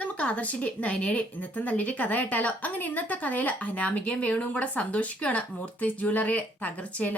നമുക്ക് ആദർശിന്റെ നയനയുടെ ഇന്നത്തെ നല്ലൊരു കഥ കേട്ടാലോ? അങ്ങനെ ഇന്നത്തെ കഥയിൽ അനാമികയും വേണുവും കൂടെ സന്തോഷിക്കുകയാണ് മൂർത്തി ജ്വല്ലറിയുടെ തകർച്ചയിൽ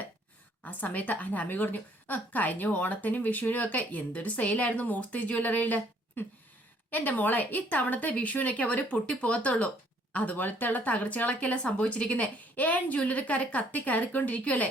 ആ സമയത്ത് അനാമിക പറഞ്ഞു "ആ, കഴിഞ്ഞ ഓണത്തിനും വിഷുവിനും ഒക്കെ എന്തൊരു സെയിലായിരുന്നു മൂർത്തി ജ്വല്ലറിയിൽ എന്റെ മോളെ ഈ തവണത്തെ വിഷുവിനൊക്കെ അവർ പൊട്ടിപ്പോകത്തുള്ളൂ. അതുപോലത്തെ ഉള്ള തകർച്ചകളൊക്കെയല്ലേ സംഭവിച്ചിരിക്കുന്നത് ഏൻ ജ്വല്ലറിക്കാരെ കത്തി കയറിക്കൊണ്ടിരിക്കുമല്ലേ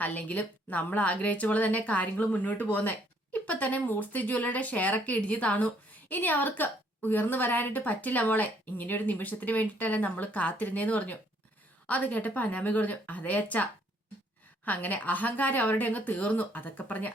അല്ലെങ്കിലും നമ്മൾ ആഗ്രഹിച്ച പോലെ തന്നെ കാര്യങ്ങൾ മുന്നോട്ട് പോകുന്നേ. ഇപ്പൊ തന്നെ മൂർത്തി ജ്വല്ലറിയുടെ ഒക്കെ ഇടിഞ്ഞു താണു. ഇനി അവർക്ക് ഉയർന്നു വരാനായിട്ട് പറ്റില്ല മോളെ. ഇങ്ങനെ ഒരു നിമിഷത്തിന് വേണ്ടിയിട്ടല്ല നമ്മൾ കാത്തിരുന്നേന്ന് പറഞ്ഞു. അത് കേട്ടപ്പോ അനാമി പറഞ്ഞു അതേ അച്ഛ. അങ്ങനെ അഹങ്കാരം അവരുടെ അങ്ങ് തീർന്നു. അതൊക്കെ പറഞ്ഞ്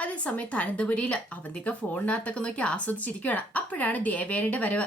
അതേ സമയത്ത് അനന്തപുരിയിൽ അവന്തിക ഫോണിനകത്തൊക്കെ നോക്കി ആസ്വദിച്ചിരിക്കുകയാണ് അപ്പോഴാണ് ദേവേനന്റെ വരവ്.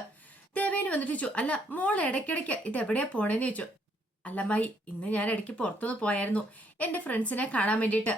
ദേവേന വന്നിട്ട് ചോദിച്ചു അല്ല മോൾ ഇടയ്ക്കിടയ്ക്ക് ഇത് എവിടെയാ പോണേന്ന് ചോദിച്ചു. അല്ലമ്മായി ഇന്ന് ഞാൻ ഇടയ്ക്ക് പുറത്തുനിന്ന് പോയായിരുന്നു. എന്റെ ഫ്രണ്ട്സിനെ കാണാൻ വേണ്ടിയിട്ട്.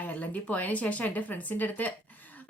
അയർലൻഡിൽ പോയതിനു ശേഷം എന്റെ ഫ്രണ്ട്സിന്റെ അടുത്ത്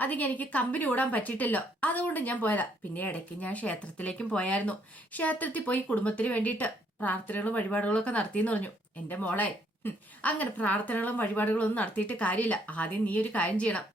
അധികം എനിക്ക് കമ്പനി ഓടാൻ പറ്റിയിട്ടല്ലോ. അതുകൊണ്ട് ഞാൻ പോയതാ. പിന്നെ ഇടയ്ക്ക് ഞാൻ ക്ഷേത്രത്തിലേക്കും പോയായിരുന്നു. ക്ഷേത്രത്തിൽ പോയി കുടുംബത്തിന് വേണ്ടിയിട്ട് പ്രാർത്ഥനകളും വഴിപാടുകളും ഒക്കെ നടത്തിയെന്ന് പറഞ്ഞു. എന്റെ മോളെ അങ്ങനെ പ്രാർത്ഥനകളും വഴിപാടുകളും ഒന്നും നടത്തിയിട്ട് കാര്യമില്ല. ആദ്യം നീ ഒരു കാര്യം ചെയ്യണം.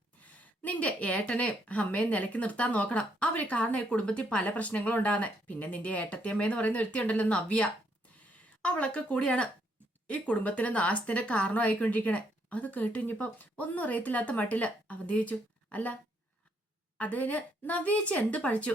നിന്റെ ഏട്ടനെയും അമ്മയും നിലയ്ക്ക് നിർത്താൻ നോക്കണം. അവർ കാരണം ഈ കുടുംബത്തിൽ പല പ്രശ്നങ്ങളും ഉണ്ടാകുന്നെ പിന്നെ നിന്റെ ഏട്ടത്തിയമ്മയെന്ന് പറയുന്ന ഒരുത്തിയുണ്ടല്ലോ നവ്യ. അവളൊക്കെ കൂടിയാണ് ഈ കുടുംബത്തിന്റെ നാശത്തിന്റെ കാരണമായിക്കൊണ്ടിരിക്കണേ. അത് കേട്ട് ഇനിയിപ്പം ഒന്നും അറിയത്തില്ലാത്ത മട്ടിൽ അവൻ ചോദിച്ചു അല്ല അതിന് നവ്യേച്ചി എന്ത് പഴിച്ചു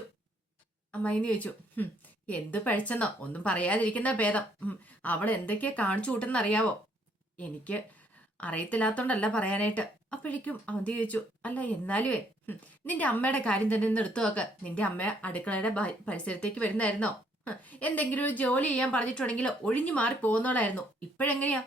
അമ്മായിന്ന് ചോദിച്ചു "ഹും, എന്ത് പഴിച്ചെന്നോ ഒന്നും പറയാതിരിക്കുന്ന ഭേദം. അവൾ എന്തൊക്കെയാ കാണിച്ചു കൂട്ടെന്ന് അറിയാവോ എനിക്ക് അറിയത്തില്ലാത്തോണ്ടല്ല പറയാനായിട്ട്. അപ്പോഴേക്കും അവന്തി ചോദിച്ചു അല്ല എന്നാലുവേ നിന്റെ അമ്മയുടെ കാര്യം തന്നെ ഒന്ന് എടുത്തു നോക്ക്. നിന്റെ അമ്മ അടുക്കളയുടെ പരിസരത്തേക്ക് വരുന്നായിരുന്നോ? എന്തെങ്കിലും ഒരു ജോലി ചെയ്യാൻ പറഞ്ഞിട്ടുണ്ടെങ്കിൽ ഒഴിഞ്ഞു മാറി പോകുന്നോളായിരുന്നു ഇപ്പോഴെങ്ങനെയാ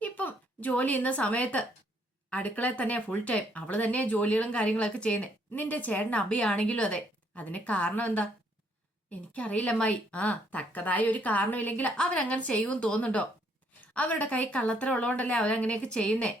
ഇപ്പം ജോലി ചെയ്യുന്ന സമയത്ത് അടുക്കളയിൽ തന്നെയാ ഫുൾ ടൈം അവൾ തന്നെയാ ജോലികളും കാര്യങ്ങളൊക്കെ ചെയ്യുന്നത് നിന്റെ ചേട്ടൻ അഭിയാണെങ്കിലും അതെ. അതിന് കാരണം എന്താ? എനിക്കറിയില്ല അമ്മായി. ആ തക്കതായ ഒരു കാരണമില്ലെങ്കിൽ അവരങ്ങനെ ചെയ്യുമെന്ന് തോന്നുന്നുണ്ടോ? അവരുടെ കൈ കള്ളത്തരം ഉള്ളതുകൊണ്ടല്ലേ അവരങ്ങനെയൊക്കെ ചെയ്യുന്നേ?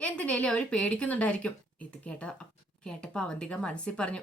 എന്തിനേലും അവർ പേടിക്കുന്നുണ്ടായിരിക്കും. ഇത് കേട്ട കേട്ടപ്പോൾ അവന്തിക മനസ്സിൽ പറഞ്ഞു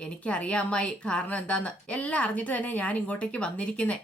എനിക്കറിയാം അമ്മായി കാരണം എന്താന്ന്. എല്ലാം അറിഞ്ഞിട്ട് തന്നെ ഞാൻ ഇങ്ങോട്ടേക്ക് വന്നിരിക്കുന്നേ.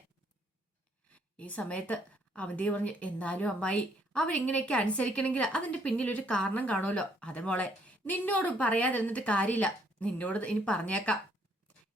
ഈ സമയത്ത് അവന്തിക പറഞ്ഞു എന്നാലും അമ്മായി അവരിങ്ങനെയൊക്കെ അനുസരിക്കണമെങ്കിൽ അതിന്റെ പിന്നിൽ ഒരു കാരണം കാണുമല്ലോ. അതെ മോളെ നിന്നോട് പറയാതിരുന്നിട്ട് കാര്യമില്ല. നിന്നോട് ഇനി പറഞ്ഞേക്കാം.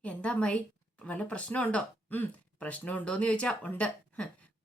എന്താ അമ്മായി? വല്ല പ്രശ്നമുണ്ടോ? ഉം പ്രശ്നമുണ്ടോന്ന് ചോദിച്ചാ ഉണ്ട്.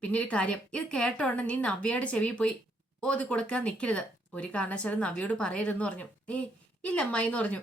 പിന്നെ ഒരു കാര്യം ഇത് കേട്ടോണ്ട് നീ നവ്യയുടെ ചെവിയിൽ പോയി ഓതി കൊടുക്കാൻ നിൽക്കരുത് ഒരു കാരണവശാലും നവ്യോട് പറയരുതെന്ന് പറഞ്ഞു. ഏ ഇല്ല അമ്മായി എന്ന് പറഞ്ഞു.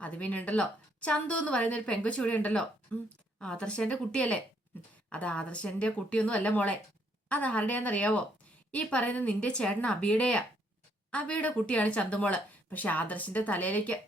അത് പിന്നെ ഉണ്ടല്ലോ. ചന്തു എന്ന് പറയുന്ന ഒരു പെങ്കൊച്ചു ഇവിടെ ഉണ്ടല്ലോ. ആദർശന്റെ കുട്ടിയല്ലേ? അത് ആദർശന്റെ കുട്ടിയൊന്നും അല്ല മോളെ. അത് ആരുടെയാന്നറിയാവോ? ഈ പറയുന്ന നിന്റെ ചേട്ടൻ അബിയുടെയാ. അബിയുടെ കുട്ടിയാണ് ചന്തുമോൾ. പക്ഷെ ആദർശിന്റെ തലയിലേക്ക്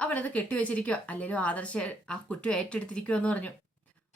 അവനത് കെട്ടിവെച്ചിരിക്കുക അല്ലെങ്കിലും ആദർശ ആ കുറ്റം ഏറ്റെടുത്തിരിക്കോ എന്ന് പറഞ്ഞു.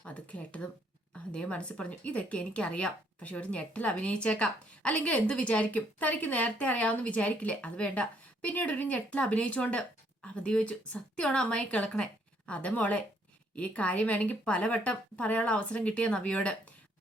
അത് കേട്ടതും അതേ മനസ്സിൽ പറഞ്ഞു ഇതൊക്കെ എനിക്കറിയാം. പക്ഷെ ഒരു ഞെട്ടൽ അഭിനയിച്ചേക്കാം. അല്ലെങ്കിൽ എന്ത് വിചാരിക്കും? തനിക്ക് നേരത്തെ അറിയാവുന്ന വിചാരിക്കില്ലേ? അത് വേണ്ട. പിന്നീട് ഒരു ഞെട്ടൽ അഭിനയിച്ചുകൊണ്ട് അവധി വെച്ചു. സത്യമാണ് അമ്മായി കിളക്കണേ? അതെ മോളെ ഈ കാര്യം വേണമെങ്കിൽ പലവട്ടം പറയാനുള്ള അവസരം കിട്ടിയ നവിയോട്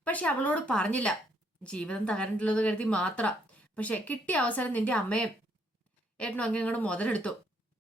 പക്ഷെ അവളോട് പറഞ്ഞില്ല. ജീവിതം തകരണ്ടല്ലോ കരുതി മാത്രം. പക്ഷെ കിട്ടിയ അവസരം നിന്റെ അമ്മയും ഏട്ടനും അങ്ങനെ അങ്ങോട്ട് മുതലെടുത്തു.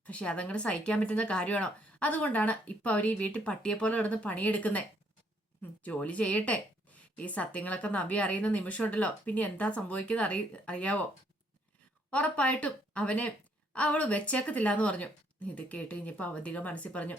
പക്ഷെ അതങ്ങോട്ട് സഹിക്കാൻ പറ്റുന്ന കാര്യമാണോ? അതുകൊണ്ടാണ് ഇപ്പൊ അവർ ഈ വീട്ടിൽ പട്ടിയെ പോലെ കിടന്ന് പണിയെടുക്കുന്നത് ജോലി ചെയ്യട്ടെ. ഈ സത്യങ്ങളൊക്കെ നബി അറിയുന്ന നിമിഷമുണ്ടല്ലോ. പിന്നെ എന്താ സംഭവിക്കുന്നത് അറിയ അറിയാവോ? ഉറപ്പായിട്ടും അവനെ അവൾ വെച്ചേക്കത്തില്ല എന്ന് പറഞ്ഞു. ഇത് കേട്ട് കഴിഞ്ഞപ്പോൾ അവധിക മനസ്സിൽ പറഞ്ഞു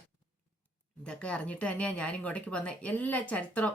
ഇതൊക്കെ അറിഞ്ഞിട്ട് തന്നെയാണ് ഞാൻ ഇങ്ങോട്ടേക്ക് വന്നത് എല്ലാ ചരിത്രവും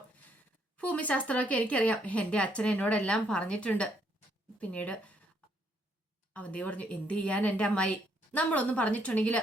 ഭൂമിശാസ്ത്രമൊക്കെ എനിക്കറിയാം. എന്റെ അച്ഛൻ എന്നോടെല്ലാം പറഞ്ഞിട്ടുണ്ട്. പിന്നീട് അവന്തി പറഞ്ഞു എന്ത് ചെയ്യാൻ എന്റെ അമ്മായി? നമ്മളൊന്നും പറഞ്ഞിട്ടുണ്ടെങ്കിൽ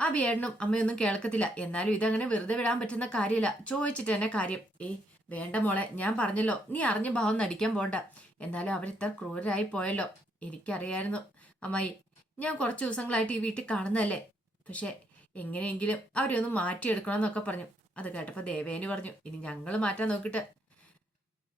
ആ ബിയേട്ടനും അമ്മയൊന്നും കേൾക്കത്തില്ല. എന്നാലും ഇതങ്ങനെ വെറുതെ വിടാൻ പറ്റുന്ന കാര്യമില്ല. ചോദിച്ചിട്ട് തന്നെ കാര്യം. ഏ വേണ്ട മോളെ ഞാൻ പറഞ്ഞല്ലോ. നീ അറിഞ്ഞ ഭാവം നടിക്കാൻ പോണ്ട. എന്നാലും അവരിത്ര ക്രൂരരായി പോയല്ലോ. എനിക്കറിയായിരുന്നു. അമ്മായി ഞാൻ കുറച്ച് ദിവസങ്ങളായിട്ട് ഈ വീട്ടിൽ കാണുന്നതല്ലേ? പക്ഷെ എങ്ങനെയെങ്കിലും അവരെ ഒന്ന് മാറ്റിയെടുക്കണമെന്നൊക്കെ പറഞ്ഞു. അത് കേട്ടപ്പോൾ ദേവേനി പറഞ്ഞു ഇനി ഞങ്ങൾ മാറ്റാൻ നോക്കിയിട്ട്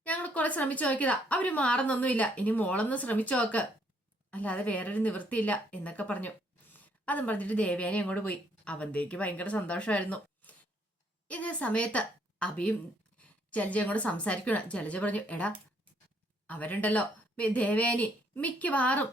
ഞങ്ങൾ കുറെ ശ്രമിച്ചു നോക്കിയതാ. അവർ മാറുന്നൊന്നുമില്ല. ഇനി മോളൊന്ന് ശ്രമിച്ചു നോക്ക്. അല്ലാതെ വേറൊരു നിവൃത്തിയില്ല എന്നൊക്കെ പറഞ്ഞു. അതും പറഞ്ഞിട്ട് ദേവയാനി അങ്ങോട്ട് പോയി. അവന്തേക്ക് ഭയങ്കര സന്തോഷമായിരുന്നു. ഇതേ സമയത്ത് അഭിയും ജലജയും കൂടെ സംസാരിക്കണം ജലജ പറഞ്ഞു എടാ അവരുണ്ടല്ലോ. ദേവയാനി മിക്കവാറും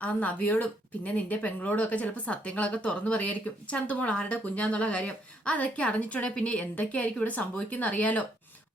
ആ നവിയോടും പിന്നെ നിന്റെ പെങ്ങളോടും ഒക്കെ ചിലപ്പോൾ സത്യങ്ങളൊക്കെ തുറന്നു പറയായിരിക്കും. ചന്തുമോൾ ആരുടെ കുഞ്ഞാന്നുള്ള കാര്യം? അതൊക്കെ അറിഞ്ഞിട്ടുണ്ടെങ്കിൽ പിന്നെ എന്തൊക്കെയായിരിക്കും ഇവിടെ സംഭവിക്കുന്ന അറിയാലോ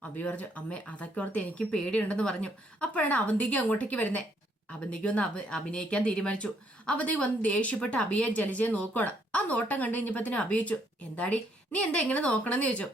അഭി പറഞ്ഞു അമ്മേ അതൊക്കെ ഓർത്ത് എനിക്ക് പേടിയുണ്ടെന്ന് പറഞ്ഞു. അപ്പോഴാണ് അവന്തിക്ക് അങ്ങോട്ടേക്ക് വരുന്നത് അവന്തിക്ക് ഒന്ന് അഭി അഭിനയിക്കാൻ തീരുമാനിച്ചു. അവധി വന്ന് ദേഷ്യപ്പെട്ട് അഭിയെ ജലജയെ നോക്കുകയാണ് ആ നോട്ടം കണ്ടു കഴിഞ്ഞപ്പത്തിന് അഭിയിച്ചു എന്താടി നീ എന്താ എങ്ങനെ നോക്കണമെന്ന് ചോദിച്ചു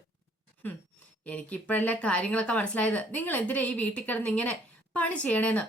എനിക്കിപ്പോഴല്ലേ കാര്യങ്ങളൊക്കെ മനസ്സിലായത്. നിങ്ങൾ എന്തിനാ ഈ വീട്ടിൽ കിടന്ന് ഇങ്ങനെ പണി ചെയ്യണേന്ന്?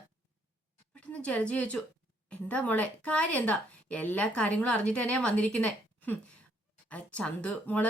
പെട്ടെന്ന് ജലജ ചോദിച്ചു എന്താ മോളെ കാര്യം എന്താ? എല്ലാ കാര്യങ്ങളും അറിഞ്ഞിട്ട് തന്നെയാ വന്നിരിക്കുന്നേ. ചന്തു മോൾ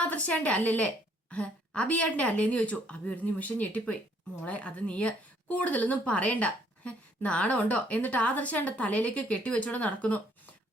ആദർശാന്റെ അല്ലല്ലേ? ഹ, അഭിയേട്ടന്റെ അല്ലേന്ന് ചോദിച്ചു. അബി ഒരു നിമിഷം ഞെട്ടിപ്പോയി. മോളെ അത് നീ കൂടുതലൊന്നും പറയണ്ട. നാണമുണ്ടോ? എന്നിട്ട് ആദർശാന്റെ തലയിലേക്ക് കെട്ടിവെച്ചോണ്ട് നടക്കുന്നു.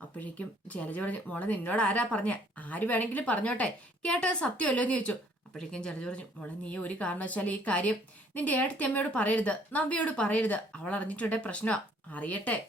അപ്പോഴേക്കും ജലജ പറഞ്ഞു മോളെ നിന്നോട് ആരാ പറഞ്ഞ? ആര് വേണമെങ്കിലും പറഞ്ഞോട്ടെ. കേട്ടത് സത്യമല്ലോ? എന്ന് ചോദിച്ചു. അപ്പോഴേക്കും ജലജ പറഞ്ഞു മോളെ നീ ഒരു കാരണവശാൽ ഈ കാര്യം നിന്റെ ഏട്ടത്തി അമ്മയോട് പറയരുത്. നമ്പിയോട് പറയരുത്. അവൾ അറിഞ്ഞിട്ടുണ്ടെ പ്രശ്നമാ. അറിയട്ടെ.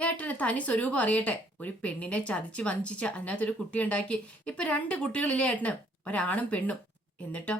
ഏട്ടന് തനി സ്വരൂപം അറിയട്ടെ. ഒരു പെണ്ണിനെ ചതിച്ച് വഞ്ചിച്ച് അതിനകത്തൊരു കുട്ടി ഉണ്ടാക്കി. ഇപ്പൊ രണ്ട് കുട്ടികളില്ലേ ഏട്ടന്? ഒരാണും പെണ്ണും. എന്നിട്ടോ?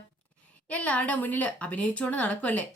എല്ലാവരുടെ മുന്നിൽ അഭിനയിച്ചുകൊണ്ട് നടക്കുമല്ലേ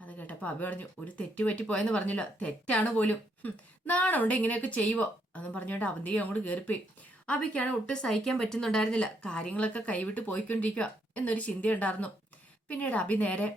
അത് കേട്ടപ്പോൾ അഭി പറഞ്ഞു ഒരു തെറ്റ് പറ്റി പോയെന്ന് പറഞ്ഞല്ലോ. തെറ്റാണ് പോലും. നാണമുണ്ട് ഇങ്ങനെയൊക്കെ ചെയ്യുവോ? എന്ന് പറഞ്ഞുകൊണ്ട് അവന്തിയെ അങ്ങോട്ട് കയറിപ്പോയി അഭിക്കാണ് ഒട്ടും സഹിക്കാൻ പറ്റുന്നുണ്ടായിരുന്നില്ല. കാര്യങ്ങളൊക്കെ കൈവിട്ട് പോയിക്കൊണ്ടിരിക്കുക എന്നൊരു ചിന്തയുണ്ടായിരുന്നു. പിന്നീട് അഭി നേരെ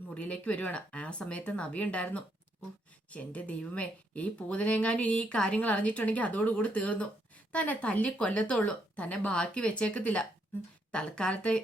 മുറിയിലേക്ക് വരുവാണ്. ആ സമയത്ത് നബി ഉണ്ടായിരുന്നു. ഓ എന്റെ ദൈവമേ ഈ പൂതനെങ്ങാനും ഇനി ഈ കാര്യങ്ങൾ അറിഞ്ഞിട്ടുണ്ടെങ്കിൽ അതോടുകൂടി തീർന്നു. തന്നെ തല്ലി കൊല്ലത്തുള്ളൂ. തന്നെ ബാക്കി വെച്ചേക്കത്തില്ല. തൽക്കാലത്തെ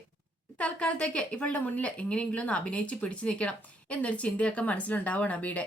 തൽക്കാലത്തേക്ക് ഇവളുടെ മുന്നിൽ എങ്ങനെയെങ്കിലും ഒന്ന് അഭിനയിച്ച് പിടിച്ചു നിൽക്കണം എന്നൊരു ചിന്തയൊക്കെ മനസ്സിലുണ്ടാവുകയാണ് അബിയുടെ.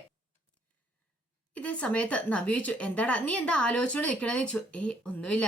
ഇതേ സമയത്ത് നബി ചോദിച്ചു എന്താടാ നീ എന്താ ആലോചിച്ചോണ്ട് നിൽക്കണെന്ന് ചോദിച്ചു. ഏയ് ഒന്നുമില്ല.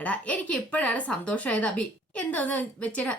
എടാ എനിക്ക് ഇപ്പോഴാണ് സന്തോഷമായത് അബി. എന്താന്ന് വെച്ചിട്ട്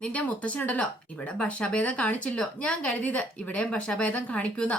നിന്റെ മുത്തശ്ശനുണ്ടല്ലോ ഇവിടെ ഭക്ഷാഭേദം കാണിച്ചല്ലോ. ഞാൻ കരുതിയത് ഇവിടെയും ഭക്ഷാഭേദം കാണിക്കുന്ന.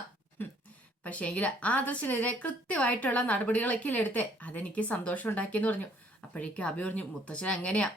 പക്ഷേങ്കിൽ ആദർശനെതിരെ കൃത്യമായിട്ടുള്ള നടപടികളൊക്കെ എടുത്തേ അതെനിക്ക് സന്തോഷം ഉണ്ടാക്കിയെന്ന് പറഞ്ഞു. അപ്പോഴേക്കും അബി പറഞ്ഞു മുത്തച്ഛൻ അങ്ങനെയാ.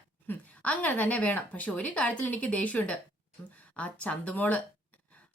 അങ്ങനെ തന്നെ വേണം. പക്ഷെ ഒരു കാര്യത്തിൽ എനിക്ക് ദേഷ്യമുണ്ട്. ആ ചന്തുമോൾ.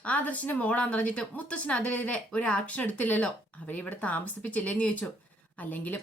ആദർശിന്റെ മോളാന്ന് പറഞ്ഞിട്ട് മുത്തച്ഛൻ അതിനെതിരെ ഒരു ആക്ഷൻ എടുത്തില്ലല്ലോ. അവരെ ഇവിടെ താമസിപ്പിച്ചില്ലെന്ന് ചോദിച്ചു. അല്ലെങ്കിലും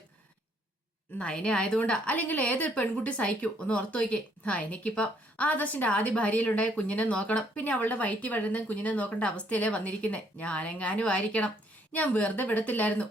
നയന ആയതുകൊണ്ടാ. അല്ലെങ്കിൽ ഏതൊരു പെൺകുട്ടി സഹിക്കൂ? ഒന്ന് ഓർത്തു നോക്കിയേ. ആ എനിക്കിപ്പോ ആദർശിന്റെ ആദ്യ ഭാര്യയിലുണ്ടായ കുഞ്ഞിനെ നോക്കണം. പിന്നെ അവളുടെ വയറ്റി വഴുന്ന കുഞ്ഞിനെ നോക്കേണ്ട അവസ്ഥയിലേ വന്നിരിക്കുന്നേ. ഞാനെങ്ങാനും ആയിരിക്കണം. ഞാൻ വെറുതെ വിടത്തില്ലായിരുന്നു.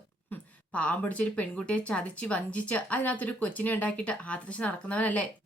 പാവം പെൺകുട്ടിയെ ചതിച്ച് വഞ്ചിച്ച് അതിനകത്തൊരു കൊച്ചിനെ ഉണ്ടാക്കിയിട്ട് ആദർശ് നടക്കുന്നവനല്ലേ?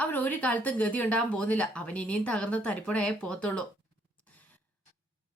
അവൻ ഒരു കാലത്തും ഗതി ഉണ്ടാകാൻ പോകുന്നില്ല. അവൻ ഇനിയും തകർന്ന് തരിപ്പണയായി പോകത്തുള്ളൂ.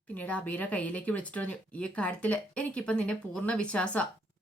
പിന്നീട് അബീര കയ്യിലേക്ക് വിളിച്ചിട്ട് പറഞ്ഞു ഈ കാര്യത്തിൽ എനിക്കിപ്പം നിന്നെ പൂർണ വിശ്വാസ.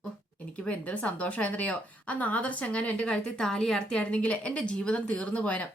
ഓ എനിക്കിപ്പോ എന്തൊരു സന്തോഷമായെന്നറിയോ ആ നാദർ ചങ്ങാനും എന്റെ കഴുത്തിൽ താലി ആർത്തിയായിരുന്നെങ്കിൽ എന്റെ ജീവിതം തീർന്നു പോയനം.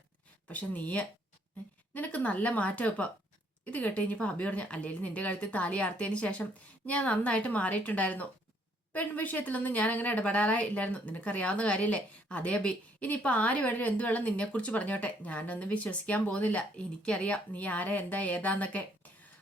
പക്ഷെ നീ നിനക്ക് നല്ല മാറ്റം ഇപ്പൊ. ഇത് കേട്ട് കഴിഞ്ഞപ്പോ അബി പറഞ്ഞു അല്ലെങ്കിൽ നിന്റെ കഴുത്തിൽ താലി ആർത്തിയതിന് ശേഷം ഞാൻ നന്നായിട്ട് മാറിയിട്ടുണ്ടായിരുന്നു. പെൺ വിഷയത്തിലൊന്നും ഞാൻ അങ്ങനെ ഇടപെടാറായി ഇല്ലായിരുന്നു. നിനക്കറിയാവുന്ന കാര്യമല്ലേ അതെ അബി. ഇനിയിപ്പോ ആര് വേണേലും എന്ത് വേണം നിന്നെക്കുറിച്ച് പറഞ്ഞോട്ടെ. ഞാനൊന്നും വിശ്വസിക്കാൻ പോകുന്നില്ല. എനിക്കറിയാം നീ ആരാ എന്താ ഏതാന്നൊക്കെ.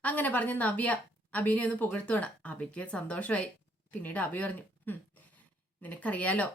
അങ്ങനെ പറഞ്ഞ് നവ്യ അബിനെ ഒന്ന് പുകഴ്ത്തുവാണ്. അബിക്ക് സന്തോഷമായി പിന്നീട് അബി പറഞ്ഞു നിനക്കറിയാലോ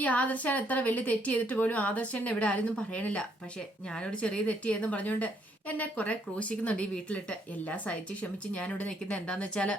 ഈ ആദർശൻ എത്ര വലിയ തെറ്റ് ചെയ്തിട്ട് പോലും ആദർശൻ ഇവിടെ ആരൊന്നും പറയണില്ല. പക്ഷെ ഞാനൊരു ചെറിയ തെറ്റ് ചെയ്തെന്ന് പറഞ്ഞുകൊണ്ട് എന്നെ കുറെ ക്രൂശിക്കുന്നുണ്ട് ഈ വീട്ടിലിട്ട്. എല്ലാം സഹിച്ച് ക്ഷമിച്ച് ഞാനിവിടെ നിൽക്കുന്നത് എന്താന്ന് വെച്ചാൽ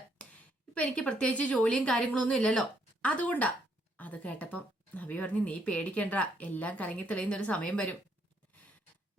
ഇപ്പൊ എനിക്ക് പ്രത്യേകിച്ച് ജോലിയും കാര്യങ്ങളൊന്നും ഇല്ലല്ലോ. അതുകൊണ്ടാ. അത് കേട്ടപ്പം നവി പറഞ്ഞു നീ പേടിക്കണ്ട. എല്ലാം കറങ്ങി തെളിയുന്ന ഒരു സമയം വരും.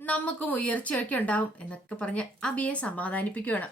നമുക്കും ഉയർച്ചയൊക്കെ ഉണ്ടാവും എന്നൊക്കെ പറഞ്ഞ് അബിയെ സമാധാനിപ്പിക്കുകയാണ്.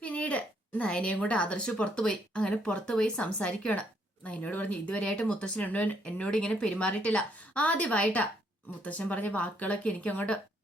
പിന്നീട് നയനയും കൊണ്ട് ആദർശ് പുറത്തുപോയി. അങ്ങനെ പുറത്തുപോയി സംസാരിക്കുകയാണ്. നയനോട് പറഞ്ഞു ഇതുവരെയായിട്ട് മുത്തശ്ശൻ എന്നോട് ഇങ്ങനെ പെരുമാറിയിട്ടില്ല. ആദ്യമായിട്ടാ. മുത്തശ്ശൻ പറഞ്ഞ വാക്കുകളൊക്കെ എനിക്ക് അങ്ങോട്ട്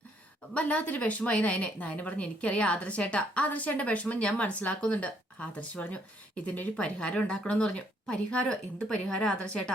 വല്ലാത്തൊരു വിഷമമായി നയനെ. നയന പറഞ്ഞു എനിക്കറിയാം ആദർശേട്ട. ആദർശേട്ട വിഷമം ഞാൻ മനസ്സിലാക്കുന്നുണ്ട്. ആദർശ് പറഞ്ഞു ഇതിനൊരു പരിഹാരം ഉണ്ടാക്കണമെന്ന് പറഞ്ഞു. പരിഹാരം? എന്ത് പരിഹാരം ആദർശേട്ട?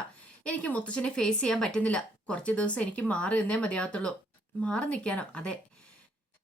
എനിക്ക് മുത്തച്ഛനെ ഫേസ് ചെയ്യാൻ പറ്റുന്നില്ല. കുറച്ച് ദിവസം എനിക്ക് മാറി നിന്നേ മതിയാകത്തുള്ളൂ. മാറി നിൽക്കാനോ? അതെ.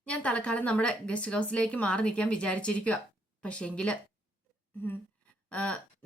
ഞാൻ തലക്കാലം നമ്മുടെ ഗസ്റ്റ് ഹൗസിലേക്ക് മാറി നിൽക്കാൻ വിചാരിച്ചിരിക്കുക പക്ഷേങ്കിൽ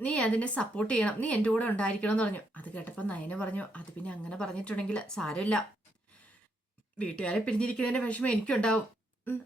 നീ അതിനെ സപ്പോർട്ട് ചെയ്യണം. നീ എന്റെ കൂടെ ഉണ്ടായിരിക്കണം എന്ന് പറഞ്ഞു. അത് കേട്ടപ്പോൾ നയനെ പറഞ്ഞു അത് പിന്നെ അങ്ങനെ പറഞ്ഞിട്ടുണ്ടെങ്കിൽ സാരമില്ല. വീട്ടുകാരെ പിരിഞ്ഞിരിക്കുന്നതിന്റെ വിഷമം എനിക്കുണ്ടാവും.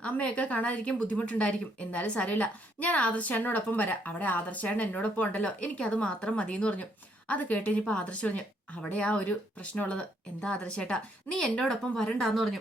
അമ്മയൊക്കെ കാണാതിരിക്കാൻ ബുദ്ധിമുട്ടുണ്ടായിരിക്കും. എന്നാലും സാരമില്ല. ഞാൻ ആദർശാനോടൊപ്പം വരാം. അവിടെ ആദർശാണ് എന്നോടൊപ്പം ഉണ്ടല്ലോ. എനിക്കത് മാത്രം മതി എന്ന് പറഞ്ഞു. അത് കേട്ട് ഇനിയിപ്പോൾ ആദർശ് പറഞ്ഞു അവിടെ ആ ഒരു പ്രശ്നമുള്ളത്. എന്താ ആദർശേട്ടാ? നീ എന്നോടൊപ്പം വരണ്ടാന്ന് പറഞ്ഞു.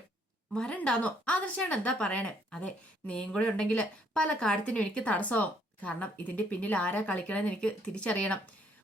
വരണ്ടാന്നോ? ആദർശേണ്ട എന്താ പറയണേ? അതെ നീയും കൂടെ ഉണ്ടെങ്കിൽ പല കാര്യത്തിനും എനിക്ക് തടസ്സമാവും. കാരണം ഇതിന്റെ പിന്നിൽ ആരാ കളിക്കണമെന്ന് എനിക്ക് തിരിച്ചറിയണം.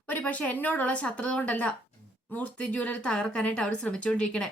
ഒരു പക്ഷെ എന്നോടുള്ള ശത്രുത കൊണ്ടല്ല മൂർത്തി ജ്വല്ലറി തകർക്കാനായിട്ട് അവർ ശ്രമിച്ചുകൊണ്ടിരിക്കണേ.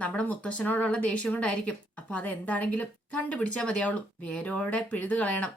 നമ്മുടെ മുത്തശ്ശനോടുള്ള ദേഷ്യം കൊണ്ടായിരിക്കും. അപ്പൊ അതെന്താണെങ്കിലും കണ്ടുപിടിച്ചാൽ മതിയാവുള്ളൂ. വേരോടെ പിഴുതു കളയണം.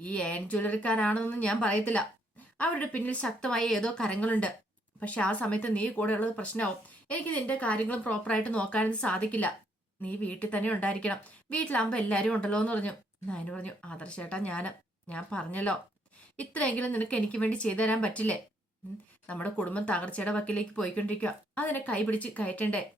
ഈ ഏൻ ജ്വല്ലറിക്കാരാണെന്നൊന്നും ഞാൻ പറയത്തില്ല. അവരുടെ പിന്നിൽ ശക്തമായ ഏതോ കരങ്ങളുണ്ട്. പക്ഷെ ആ സമയത്ത് നീ കൂടെ ഉള്ളത് പ്രശ്നമാവും. എനിക്ക് നിന്റെ കാര്യങ്ങളും പ്രോപ്പറായിട്ട് നോക്കാനൊന്നും സാധിക്കില്ല. നീ വീട്ടിൽ തന്നെ ഉണ്ടായിരിക്കണം. വീട്ടിലാകുമ്പോൾ എല്ലാവരും ഉണ്ടല്ലോ എന്ന് പറഞ്ഞു. നായന് പറഞ്ഞു ആദർശേട്ടാ ഞാൻ ഞാൻ പറഞ്ഞല്ലോ. ഇത്രയെങ്കിലും നിനക്ക് എനിക്ക് വേണ്ടി ചെയ്തു തരാൻ പറ്റില്ലേ? നമ്മുടെ കുടുംബം തകർച്ചയുടെ വക്കിലേക്ക് പോയിക്കൊണ്ടിരിക്കുക അതിനെ കൈപിടിച്ച് കയറ്റണ്ടേ?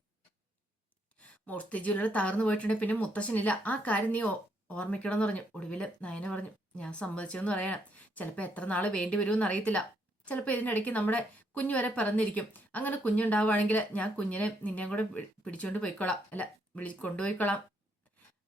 മൂർത്തി ജ്വല്ലറി തകർന്നു പോയിട്ടുണ്ട്. പിന്നെ മുത്തശ്ശനില്ല ആ കാര്യം നീ ഓർമ്മിക്കണം എന്ന് പറഞ്ഞു. ഒടുവിൽ നയന പറഞ്ഞു ഞാൻ സമ്മതിച്ചെന്ന് പറയണം. ചിലപ്പോൾ എത്ര നാൾ വേണ്ടി വരുമെന്ന് അറിയത്തില്ല. ചിലപ്പോൾ ഇതിനിടയ്ക്ക് നമ്മുടെ കുഞ്ഞു വരെ പറന്നിരിക്കും. അങ്ങനെ കുഞ്ഞുണ്ടാവുകയാണെങ്കിൽ ഞാൻ കുഞ്ഞിനെ നിന്നെയും കൂടെ പിടിച്ചുകൊണ്ട് പോയിക്കോളാം. അല്ല വിളി കൊണ്ടുപോയിക്കോളാം.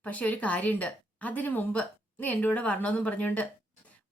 പക്ഷെ ഒരു കാര്യമുണ്ട് അതിനു മുമ്പ് നീ എന്റെ കൂടെ വരണമെന്നും പറഞ്ഞുകൊണ്ട്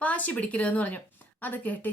വാശി പിടിക്കരുതെന്ന് പറഞ്ഞു. അത് കേട്ട്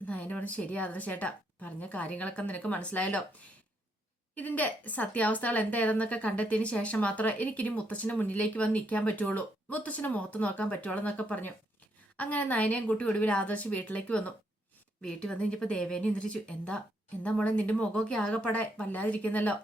നയന പറഞ്ഞു ശരി ആദർശേട്ടാ പറഞ്ഞ കാര്യങ്ങളൊക്കെ നിനക്ക് മനസ്സിലായല്ലോ. ഇതിന്റെ സത്യാവസ്ഥകൾ എന്തായതെന്നൊക്കെ കണ്ടെത്തിയതിന് ശേഷം മാത്രമേ എനിക്കിനി മുത്തച്ഛന്റെ മുന്നിലേക്ക് വന്ന് നിൽക്കാൻ പറ്റുള്ളൂ. മുത്തച്ഛനെ മുഖത്ത് നോക്കാൻ പറ്റുള്ളൂ എന്നൊക്കെ പറഞ്ഞു. അങ്ങനെ നയനയും കൂട്ടി ഒടുവിൽ ആദർശ് വീട്ടിലേക്ക് വന്നു. വീട്ടിൽ വന്ന് കഴിഞ്ഞപ്പോൾ ദേവേനെ എന്തിരിച്ചു? എന്താ? എന്താ മോളെ നിന്റെ മുഖമൊക്കെ ആകെപ്പെടെ വല്ലാതിരിക്കുന്നല്ലോ.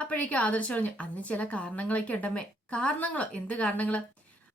അപ്പോഴേക്കും ആദർശ് പറഞ്ഞു അതിന് ചില കാരണങ്ങളൊക്കെ ഉണ്ടമ്മേ. കാരണങ്ങളോ? എന്ത് കാരണങ്ങൾ?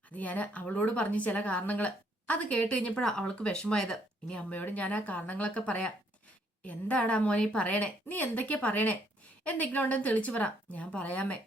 അത് ഞാൻ അവളോട് പറഞ്ഞു ചില കാരണങ്ങൾ അത് കേട്ട് കഴിഞ്ഞപ്പോഴാണ് അവൾക്ക് വിഷമമായത്. ഇനി അമ്മയോട് ഞാൻ ആ കാരണങ്ങളൊക്കെ പറയാം. എന്താടാ മോനെ പറയണേ? നീ എന്തൊക്കെയാ പറയണേ? എന്തെങ്കിലും ഉണ്ടെന്ന് തെളിച്ചു പറ. ഞാൻ പറയാമേ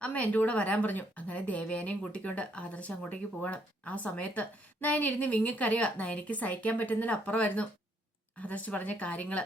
അമ്മ. എന്റെ കൂടെ വരാൻ പറഞ്ഞു. അങ്ങനെ ദേവേനയും കൂട്ടിക്കൊണ്ട് ആദർശ് അങ്ങോട്ടേക്ക് പോകണം ആ സമയത്ത് നയൻ ഇരുന്ന് വിങ്ങിക്കറിയുക നയനിക്ക് സഹിക്കാൻ പറ്റുന്നതിനപ്പുറമായിരുന്നു ആദർശ് പറഞ്ഞ കാര്യങ്ങൾ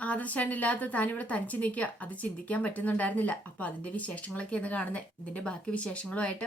ആദർശാനില്ലാത്ത താനിവിടെ തനിച്ച് നിൽക്കുക. അത് ചിന്തിക്കാൻ പറ്റുന്നുണ്ടായിരുന്നില്ല. അപ്പോൾ അതിന്റെ വിശേഷങ്ങളൊക്കെ എന്ന് കാണുന്നത് ഇതിന്റെ ബാക്കി വിശേഷങ്ങളുമായിട്ട്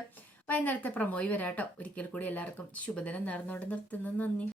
വൈകുന്നേരത്തെ പ്രമോയി വരാട്ടോ ഒരിക്കൽ കൂടി എല്ലാവർക്കും ശുഭദിനം നേർന്നുകൊണ്ട് നിർത്തുന്നു. നന്ദി.